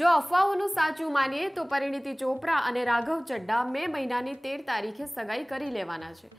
સાચું માનીએ તો પરિણીતિ ચોપરા અને રાઘવ ચડ્ડા મે મહિનાની તેર તારીખે સગાઈ કરી લેવાના છે.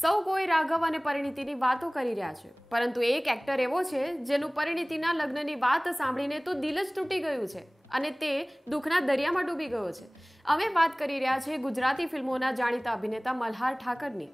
સૌ કોઈ રાઘવ અને પરિણીતિની વાતો કરી રહ્યા છે. પરંતુ એક એક્ટર એવો છે જેનું પરિણીતિના લગ્નની વાત સાંભળીને તો દિલ જ તૂટી ગયું છે અને તે દુઃખના દરિયામાં ડૂબી ગયો છે. અમે વાત કરી રહ્યા છીએ ગુજરાતી ફિલ્મોના જાણીતા અભિનેતા મલ્હાર ઠાકરની.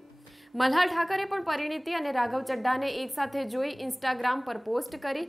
મલ્હાર ઠાકરે પણ પરિણીતિ અને રાઘવ ચડ્ડાને એકસાથે જોઈ ઇન્સ્ટાગ્રામ પર પોસ્ટ કરી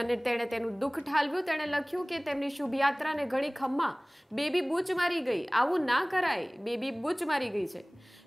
અને તેણે તેનું દુઃખ ઠાલવ્યું. તેણે લખ્યું કે તેમની શુભયાત્રાને ઘણી ખમ્મા. બેબી બૂચ મારી ગઈ. આવું ના કરાય. બેબી બૂચ મારી ગઈ છે.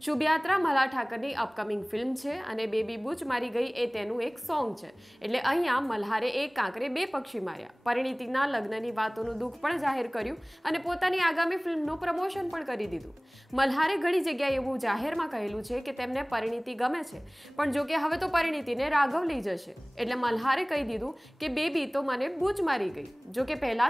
શુભયાત્રા મલ્હાર ઠાકરની અપકમિંગ ફિલ્મ છે અને બેબી બૂચ મારી ગઈ એ તેનું એક સોંગ છે. એટલે અહીંયા મલ્હારે એક કાંકરે બે પક્ષી માર્યા. પરિણીતિના લગ્નની વાતોનું દુઃખ પણ જાહેર કર્યું અને પોતાની આગામી ફિલ્મનું પ્રમોશન પણ કરી દીધું. મલ્હારે ઘણી જગ્યાએ એવું જાહેરમાં કહેલું છે કે તેમને પરિણીતિ ગમે છે. પણ જો હવે તો પરિણીતિને રાઘવ લઈ જશે. એટલે મલ્હારે કહી દીધું કે, બેબી, તો મને બૂચ મારી ગઈ. જો કે પહેલા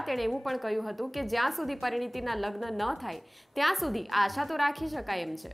તેણે એવું પણ કહ્યું હતું કે, જ્યાં સુધી પરિણીતિના લગ્ન ન થાય, ત્યાં સુધી આશા તો રાખી શકાય એમ છે.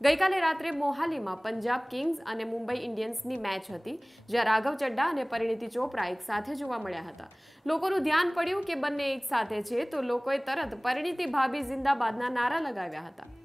ગઈકાલે રાત્રે મોહાલીમાં પંજાબ કિંગ્સ અને મુંબઈ ઇન્ડિયન્સની મેચ હતી, જ્યાં રાઘવ ચડ્ડા અને પરિણીતિ ચોપરા એક સાથે જોવા મળ્યા હતા. લોકોનું ધ્યાન પડ્યું કે બંને એક સાથે છે, તો લોકોએ તરત પરિણીતિ ભાભી જિંદાબાદના નારા લગાવ્યા હતા.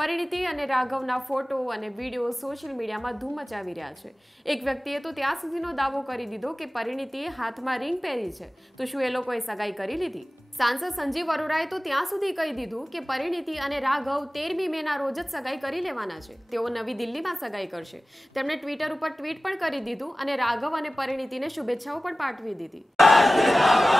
પરિણીતિ અને રાઘવના ફોટો અને વીડિયો સોશિયલ મીડિયામાં ધૂમ મચાવી રહ્યા છે. એક વ્યક્તિએ તો ત્યાં સુધીનો દાવો કરી દીધો કે પરિણીતીએ હાથમાં રિંગ પહેરી છે. તો શું એ લોકોએ સગાઈ કરી લીધી? સાંસદ સંજીવ અરોરાએ તો ત્યાં સુધી કહી દીધું કે પરિણીતિ અને રાઘવ તેરમી મેના રોજ જ સગાઈ કરી લેવાના છે. તેઓ નવી દિલ્હીમાં સગાઈ કરશે. તેમણે ટ્વિટર ઉપર ટ્વીટ પણ કરી દીધું અને રાઘવ અને પરિણીતિને શુભેચ્છાઓ પણ પાઠવી દીધી.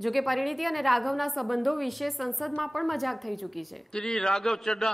જોકે પરિણીતિ અને રાઘવના સંબંધો વિશે સંસદમાં પણ મજાક થઈ ચૂકી છે Shri Raghav Chadda.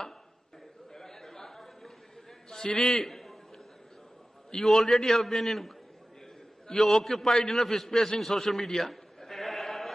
Shri, you already have been in, you occupied enough space in social media.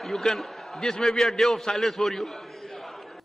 You can, this may be a day of silence for you.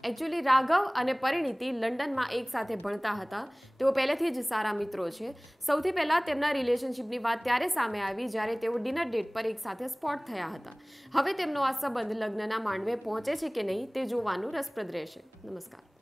Actually Raghav અને પરિણીતિ લંડનમાં એકસાથે ભણતા હતા. તેઓ પહેલેથી જ સારા મિત્રો છે. સૌથી પહેલાં તેમના રિલેશનશિપની વાત ત્યારે સામે આવી જ્યારે તેઓ ડિનર ડેટ પર એકસાથે સ્પોટ થયા હતા. હવે તેમનો આ સંબંધ લગ્નના માંડવે પહોંચે છે કે નહીં તે જોવાનું રસપ્રદ રહેશે. નમસ્કાર.